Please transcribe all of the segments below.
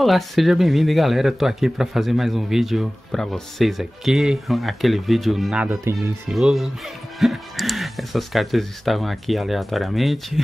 Olá, seja bem-vindo galera, tô aqui para fazer mais um vídeo para vocês aqui, aquele vídeo nada tendencioso, essas cartas estavam aqui aleatoriamente,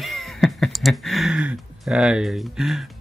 ai,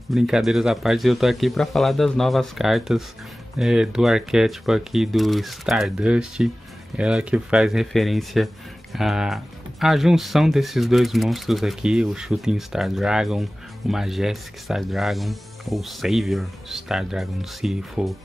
brincadeiras à parte, eu tô aqui para falar das novas cartas é, do arquétipo aqui do Stardust, ela que faz referência à, à junção desses dois monstros aqui, o Shooting Star Dragon, o Majestic Star Dragon, ou Savior Star Dragon se for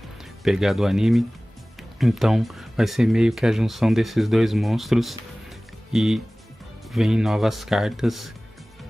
pegar do anime. Então vai ser meio que a junção desses dois monstros e vem novas cartas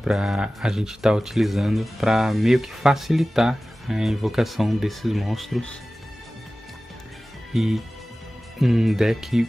para a gente estar tá utilizando para meio que facilitar a invocação desses monstros e um deck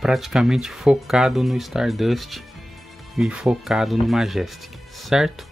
praticamente focado no Stardust e focado no Majestic, certo?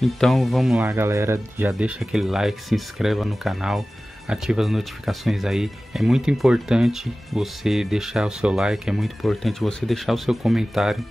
Então vamos lá galera, já deixa aquele like, se inscreva no canal, ativa as notificações aí. É muito importante você deixar o seu like, é muito importante você deixar o seu comentário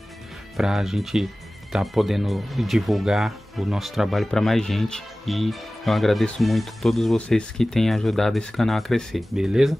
para a gente estar tá podendo divulgar o nosso trabalho para mais gente. E eu agradeço muito todos vocês que têm ajudado esse canal a crescer, beleza?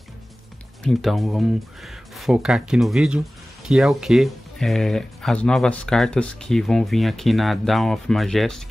Então vamos focar aqui no vídeo, que é o que? É, as novas cartas que vão vir aqui na Down of Majestic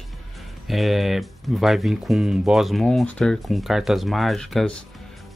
é, vai vir com boss monster, com cartas mágicas,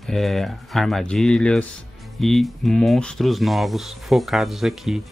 é, armadilhas e monstros novos focados aqui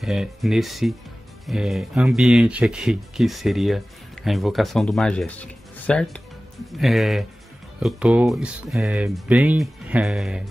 é, nesse é, ambiente aqui que seria a invocação do Majestic, certo? É, eu tô é, bem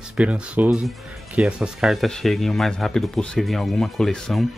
esperançoso que essas cartas cheguem o mais rápido possível em alguma coleção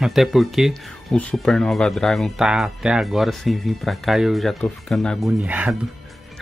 até porque o Supernova Dragon tá até agora sem vir pra cá e eu já tô ficando agoniado.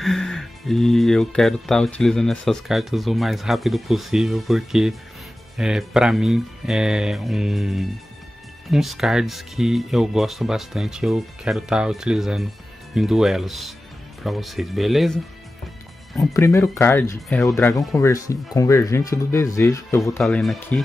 e eu quero estar tá utilizando essas cartas o mais rápido possível porque é, para mim é um, uns cards que eu gosto bastante eu quero estar tá utilizando em duelos para vocês, beleza? O primeiro card é o Dragão Convergente do Desejo, que eu vou estar tá lendo aqui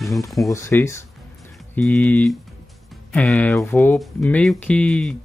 junto com vocês. E é, eu vou meio que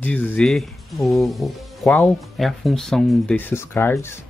dizer o, o, qual é a função desses cards.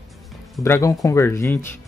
O dragão convergente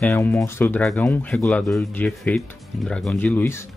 é um monstro dragão regulador de efeito, um dragão de luz,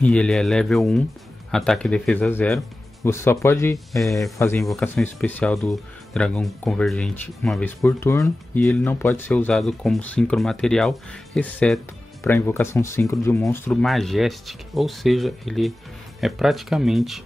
e ele é level 1, ataque e defesa 0. Você só pode é, fazer invocação especial do dragão convergente uma vez por turno e ele não pode ser usado como sincro material, exceto para a invocação síncro de um monstro Majestic, ou seja, ele é praticamente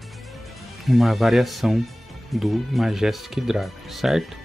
uma variação do Majestic Dragon, certo?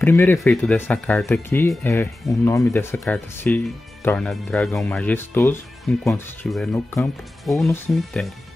Primeiro efeito dessa carta aqui é o nome dessa carta se torna Dragão Majestoso enquanto estiver no campo ou no cemitério.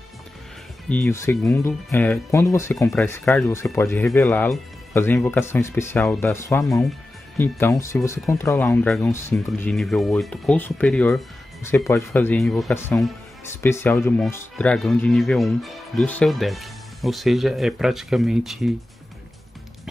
E o segundo é quando você comprar esse card, você pode revelá-lo, fazer a invocação especial da sua mão então, se você controlar um dragão síncro de nível 8 ou superior, você pode fazer a invocação especial de um monstro dragão de nível 1 do seu deck. Ou seja, é praticamente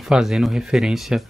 fazendo referência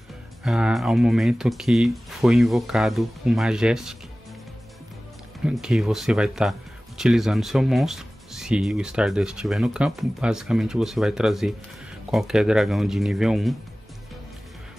a, ao momento que foi invocado o Majestic, que você vai estar tá utilizando seu monstro. Se o Stardust estiver no campo, basicamente você vai trazer qualquer dragão de nível 1.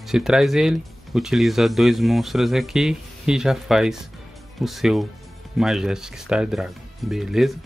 Você traz ele, utiliza dois monstros aqui e já faz o seu Majestic Star Dragon, beleza?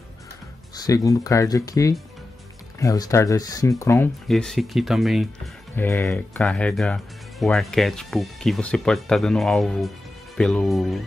O segundo card aqui é o Stardust Synchron, esse aqui também é, carrega o arquétipo que você pode estar tá dando alvo pelo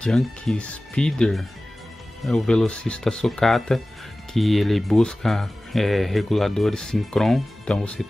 Junkie Speeder, é o velocista Socata, que ele busca é, reguladores Synchron, então você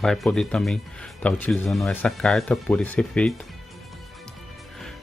vai poder também estar tá utilizando essa carta por esse efeito.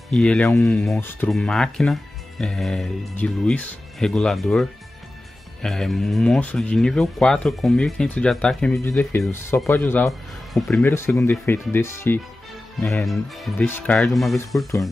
E ele é um monstro máquina é, de luz, regulador. É um monstro de nível 4 com 1500 de ataque e 1000 de defesa. Você só pode usar o primeiro e o segundo efeito desse, é, card uma vez por turno.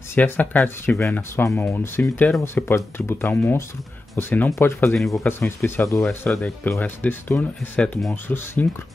Se essa carta estiver na sua mão ou no cemitério, você pode tributar um monstro. Você não pode fazer invocação especial do extra deck pelo resto desse turno, exceto monstro synchro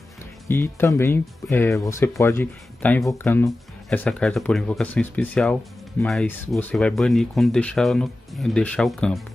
e também é, você pode estar tá invocando essa carta por invocação especial, mas você vai banir quando deixar, no, deixar o campo.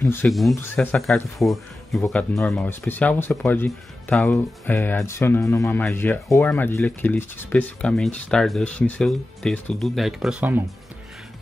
No segundo, se essa carta for invocada normal ou especial, você pode tá é, adicionando uma magia ou armadilha que liste especificamente Stardust em seu texto do deck para sua mão.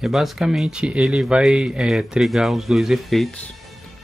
É basicamente ele vai é, trigar os dois efeitos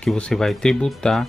que você vai tributar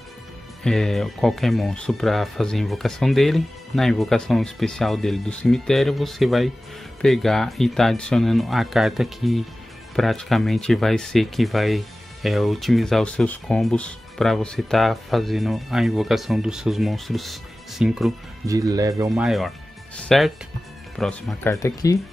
é, qualquer monstro para fazer a invocação dele. Na invocação especial dele do cemitério, você vai pegar e tá adicionando a carta que praticamente vai ser que vai é, otimizar os seus combos para você estar tá fazendo a invocação dos seus monstros sincro de level maior, certo? Próxima carta aqui,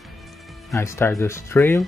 a Stardust Trail,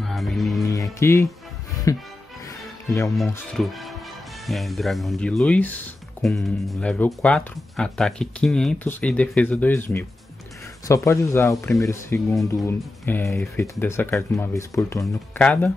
a menininha aqui, ele é um monstro é, dragão de luz com level 4, ataque 500 e defesa 2000. Só pode usar o primeiro e segundo é, efeito dessa carta uma vez por turno cada.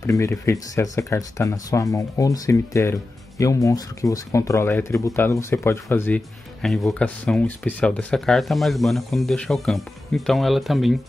Primeiro efeito, se essa carta está na sua mão ou no cemitério e o monstro que você controla é tributado, você pode fazer a invocação especial dessa carta, mais mana quando deixar o campo. Então ela também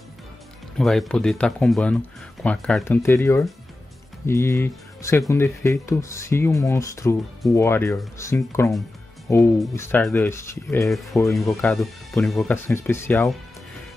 vai poder estar tá combando com a carta anterior. E o segundo efeito, se o monstro Warrior Synchron ou Stardust é, for invocado por invocação especial,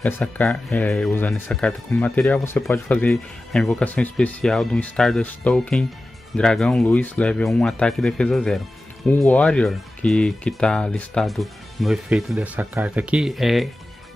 essa é, usando essa carta como material, você pode fazer a invocação especial de um Stardust Token, Dragão Luz, level 1, ataque e defesa 0. O Warrior, que está listado no efeito dessa carta aqui, é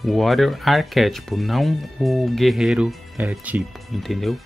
o Warrior arquétipo, não o guerreiro é, tipo, entendeu?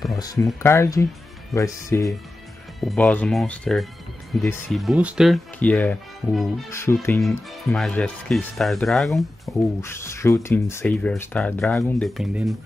Próximo card vai ser o Boss Monster desse booster, que é o Shooting Majestic Star Dragon ou Shooting Savior Star Dragon, dependendo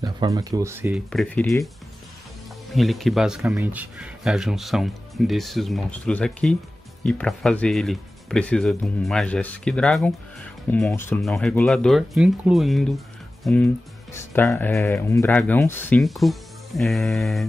da forma que você preferir. Ele que basicamente é a junção desses monstros aqui e para fazer ele precisa de um Majestic Dragon, um monstro não regulador, incluindo um, star, é, um dragão 5 é,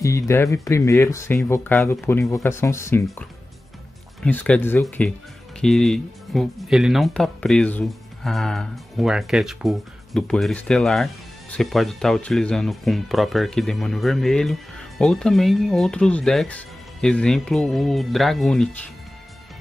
e deve primeiro ser invocado por invocação síncro. Isso quer dizer o quê? Que ele não está preso ao arquétipo do poder estelar. Você pode estar tá utilizando com o próprio Arquidemônio Vermelho ou também outros decks, exemplo o Dragonite.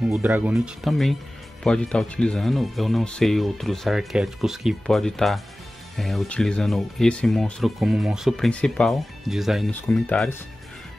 O Dragonite também pode estar tá utilizando. Eu não sei outros arquétipos que pode estar tá é, utilizando esse monstro como monstro principal, diz aí nos comentários.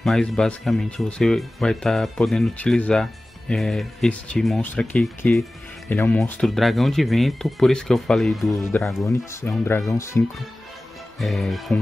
Mas basicamente você vai estar tá podendo utilizar é, este monstro aqui que ele é um monstro dragão de vento, por isso que eu falei dos Dragonites, é um dragão síncro é, com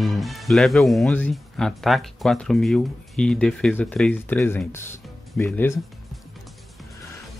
level 11, ataque 4000 e defesa 3300, beleza?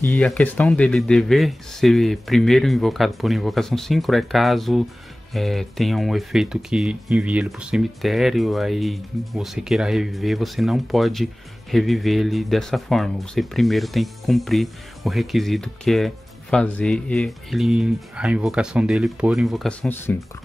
E a questão dele dever ser primeiro invocado por invocação síncro é caso é, tenha um efeito que envie ele para o cemitério, aí você queira reviver, você não pode reviver ele dessa forma. Você primeiro tem que cumprir o requisito que é fazer ele a invocação dele por invocação síncro,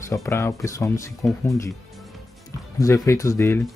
só para o pessoal não se confundir. Os efeitos dele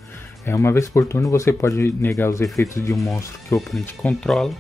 é uma vez por turno você pode negar os efeitos de um monstro que o oponente controla.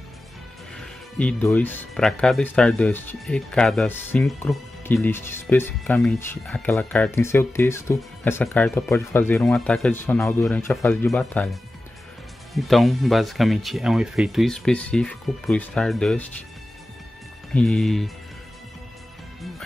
E dois para cada Stardust e cada Synchro que liste especificamente aquela carta em seu texto, essa carta pode fazer um ataque adicional durante a fase de batalha. Então, basicamente, é um efeito específico para o Stardust e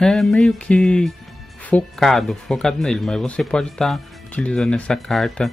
é meio que focado, focado nele, mas você pode estar tá utilizando essa carta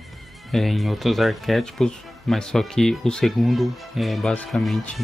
é, em outros arquétipos, mas só que o segundo é basicamente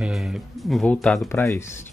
é, voltado para esse,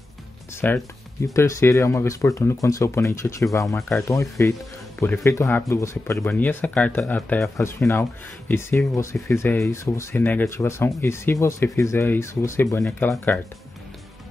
certo? E o terceiro é uma vez por turno quando seu oponente ativar uma carta ou um efeito. Por efeito rápido, você pode banir essa carta até a fase final. E se você fizer isso, você nega a ativação. E se você fizer isso, você bane aquela carta.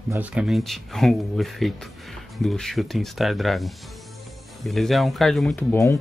Basicamente, o efeito do Shooting Star Dragon. Beleza? É um card muito bom.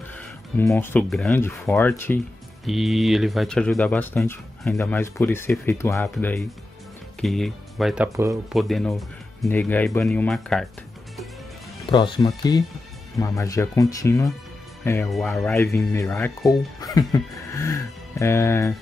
Um monstro grande, forte. E ele vai te ajudar bastante. Ainda mais por esse efeito rápido aí. Que vai estar tá podendo negar e banir uma carta. Próximo aqui, uma magia contínua, é o Arriving Miracle. é,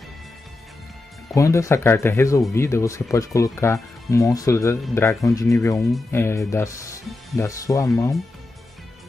quando essa carta é resolvida, você pode colocar um monstro dragão de nível 1 é, das, da sua mão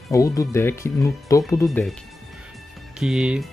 ou do deck no topo do deck, que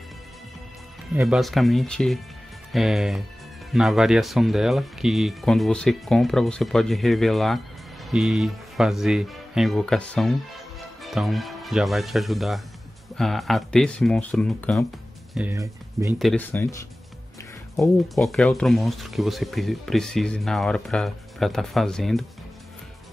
é basicamente é, na variação dela, que quando você compra você pode revelar e fazer a invocação. Então já vai te ajudar a, a ter esse monstro no campo. É bem interessante. Ou qualquer outro monstro que você precise na hora para estar tá fazendo.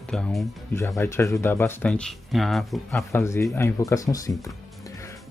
Então já vai te ajudar bastante a, a fazer a invocação síncro.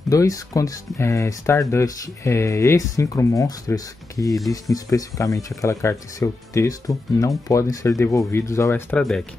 2. Quando é, Stardust é, e Synchro Monsters que listem especificamente aquela carta em seu texto não podem ser devolvidos ao Extra Deck.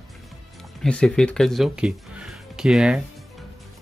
Esse efeito quer dizer o que? Que é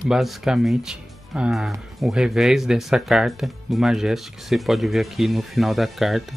basicamente a, o revés dessa carta do Majestic que você pode ver aqui no final da carta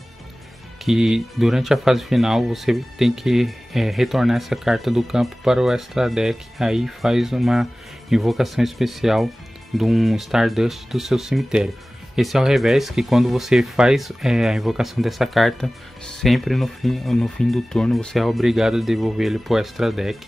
que durante a fase final você tem que é, retornar essa carta do campo para o extra deck aí faz uma invocação especial de um Stardust do seu cemitério esse é o revés que quando você faz é, a invocação dessa carta sempre no fim, no fim do turno você é obrigado a devolver ele para o extra deck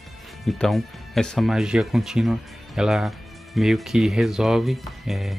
então essa magia contínua ela meio que resolve é,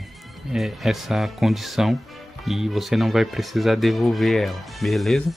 é, essa condição e você não vai precisar devolver ela, beleza?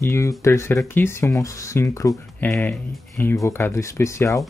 E o terceiro aqui, se o monstro sincro é invocado especial,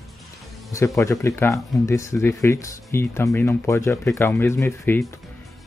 você pode aplicar um desses efeitos e também não pode aplicar o mesmo efeito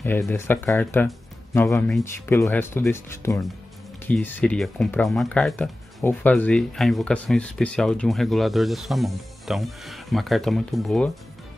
é, dessa carta novamente pelo resto deste turno, que seria comprar uma carta ou fazer a invocação especial de um regulador da sua mão. Então, uma carta muito boa.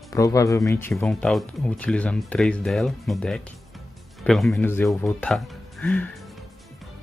Provavelmente vão estar utilizando três dela no deck. Pelo menos eu vou estar.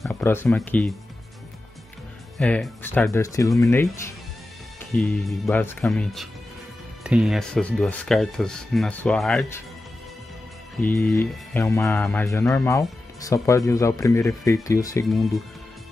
A próxima aqui é Stardust Illuminate, que basicamente tem essas duas cartas na sua arte. E é uma magia normal, só pode usar o primeiro efeito e o segundo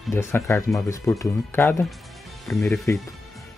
dessa carta uma vez por turno cada. O primeiro efeito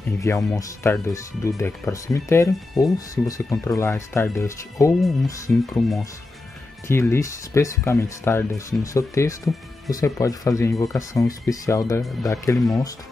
enviar um monstro Stardust do deck para o cemitério, ou se você controlar Stardust ou um Synchro monstro que liste especificamente Stardust no seu texto, você pode fazer a invocação especial da, daquele monstro.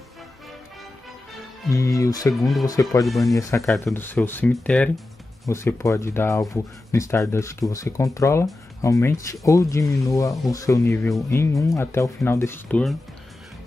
E o segundo, você pode banir essa carta do seu cemitério. Você pode dar alvo no Stardust que você controla, aumente ou diminua o seu nível em 1 até o final deste turno,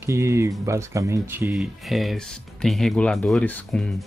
que basicamente é tem reguladores com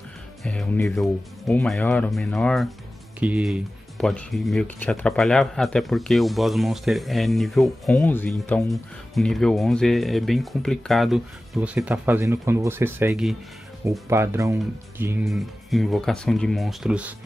é, um nível ou maior ou menor que pode meio que te atrapalhar, até porque o boss monster é nível 11, então o nível 11 é, é bem complicado de você estar tá fazendo quando você segue o padrão de invocação de monstros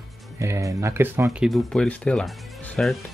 é, na questão aqui do poder estelar, certo?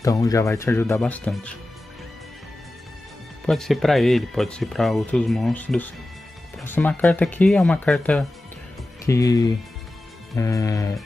Então já vai te ajudar bastante. Pode ser para ele, pode ser para outros monstros, Próxima carta aqui é uma carta que é,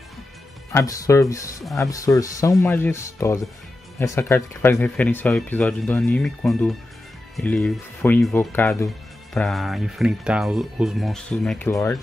absorve absorção majestosa. Essa carta que faz referência ao episódio do anime quando ele foi invocado para enfrentar os monstros MacLord.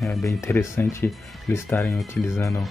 É bem interessante eles estarem utilizando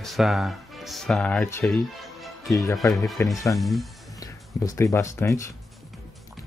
essa, essa arte aí que já faz referência ao anime. Gostei bastante.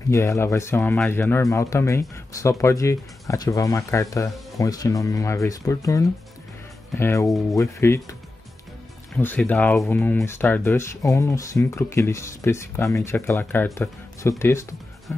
E ela vai ser uma magia normal também. Você só pode ativar uma carta com este nome uma vez por turno. É o efeito. Você dá alvo num Stardust ou num Synchro que liste especificamente aquela carta, seu texto,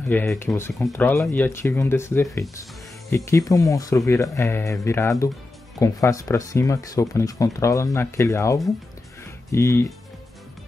é, que você controla e ative um desses efeitos. Equipe um monstro vira, é, virado com face para cima que seu oponente controla naquele alvo. E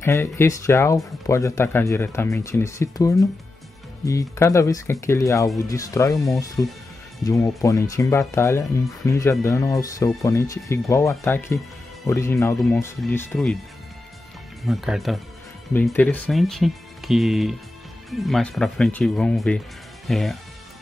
é, este alvo pode atacar diretamente nesse turno e cada vez que aquele alvo destrói o monstro de um oponente em batalha, inflige dano ao seu oponente igual ao ataque original do monstro destruído. Uma carta bem interessante que mais para frente vamos ver é,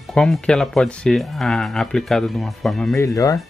como que ela pode ser a, aplicada de uma forma melhor.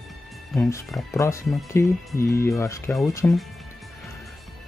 Vamos para a próxima aqui e eu acho que é a última.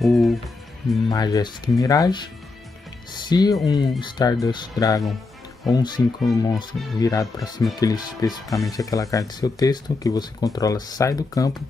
O Majestic Mirage se um Stardust Dragon ou um 5 monstro virado para cima que ele especificamente aquela carta de seu texto que você controla sai do campo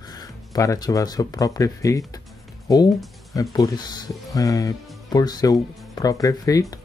para ativar seu próprio efeito ou é, por, é, por seu próprio efeito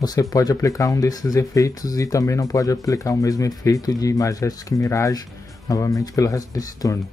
você pode aplicar um desses efeitos e também não pode aplicar o mesmo efeito de Majestic Mirage novamente pelo resto desse turno.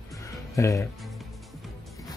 É,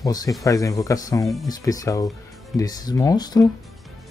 você faz a invocação especial desses monstros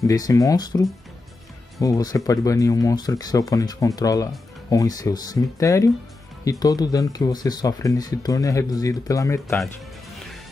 desse monstro. Ou você pode banir um monstro que seu oponente controla ou em seu cemitério. E todo o dano que você sofre nesse turno é reduzido pela metade.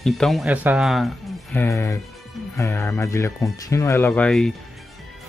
Então essa é, é, armadilha contínua ela vai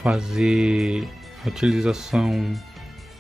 fazer a utilização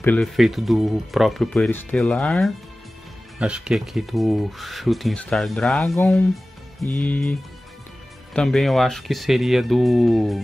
pelo efeito do próprio poder estelar. Acho que aqui do Shooting Star Dragon e também eu acho que seria do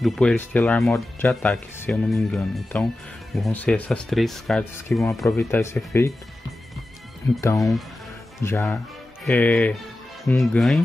do poder estelar modo de ataque, se eu não me engano. Então vão ser essas três cartas que vão aproveitar esse efeito. Então já é um ganho,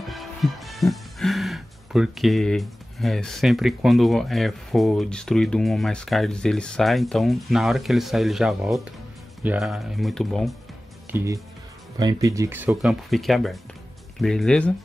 porque é, sempre quando é, for destruído um ou mais cards ele sai, então na hora que ele sai ele já volta, já é muito bom, que vai impedir que seu campo fique aberto, beleza?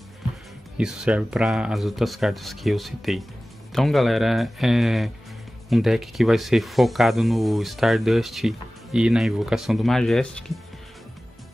Isso serve para as outras cartas que eu citei. Então galera, é um deck que vai ser focado no Stardust e na invocação do Majestic.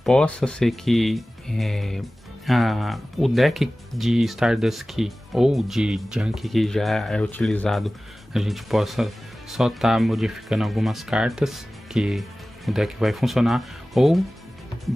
Possa ser que é, a, o deck de Stardust ou de Junk que já é utilizado, a gente possa só estar tá modificando algumas cartas que o deck vai funcionar ou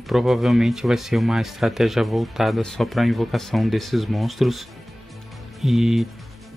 provavelmente vai ser uma estratégia voltada só para a invocação desses monstros. E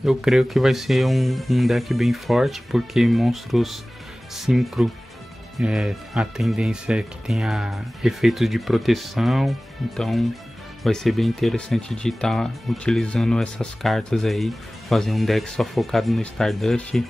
eu creio que vai ser um, um deck bem forte porque monstros sincro é, a tendência é que tenha efeitos de proteção então vai ser bem interessante de estar tá utilizando essas cartas aí, fazer um deck só focado no Stardust.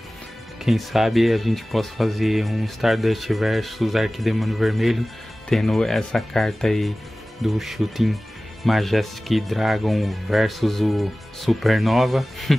Quem sabe a gente possa fazer um Stardust versus Arquidemônio Vermelho, tendo essa carta aí do Shooting Majestic Dragon versus o Supernova.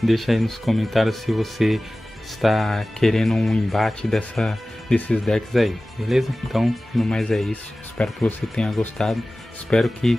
Deixa aí nos comentários se você está querendo um embate dessa, desses decks aí, beleza? Então, no mais é isso. Espero que você tenha gostado. Espero que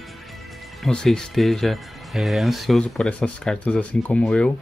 você esteja é, ansioso por essas cartas assim como eu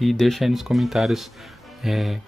e deixa aí nos comentários é,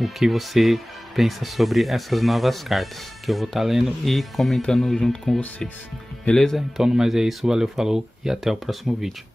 o que você pensa sobre essas novas cartas que eu vou estar tá lendo e comentando junto com vocês. Beleza? Então, no mais é isso, valeu, falou e até o próximo vídeo.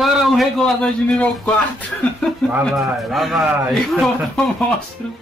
Agora um regulador de nível 4. Lá vai, lá vai. Eu mostro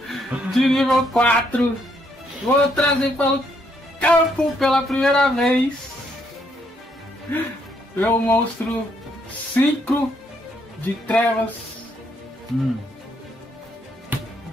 de nível 4. Vou trazer para o campo pela primeira vez. Meu monstro 5 de trevas. Hum.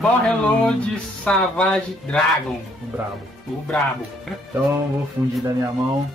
Borreload hum. Savage Dragon. O brabo. O brabo. Então vou fundir da minha mão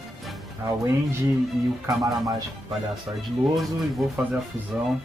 a Wendy e o Camara Mágico Palhaço Ardiloso e vou fazer a fusão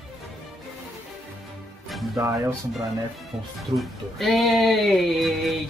da Elson Branef Constructor. Eita!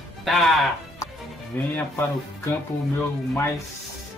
Venha para o campo meu mais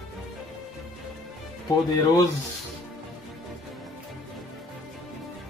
poderoso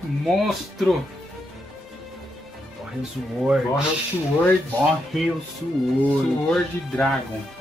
monstro. Morre o Sword. Morre o Sword. Morre o Sword. Sword Dragon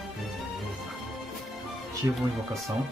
ativo a invocação.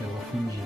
Eu vou fingir.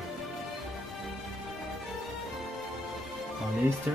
Aleister.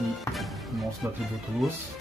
E o monstro do atributo luz.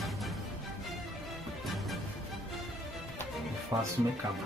E faço Mekaba.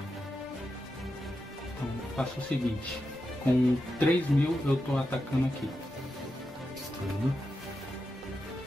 Então, faço o seguinte. Com 3 mil eu estou atacando aqui. Destruindo.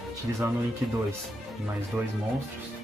Utilizando o link 2 mais dois monstros.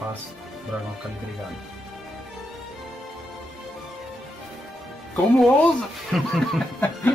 Fácil. Dragão calibrigado. Como ousa?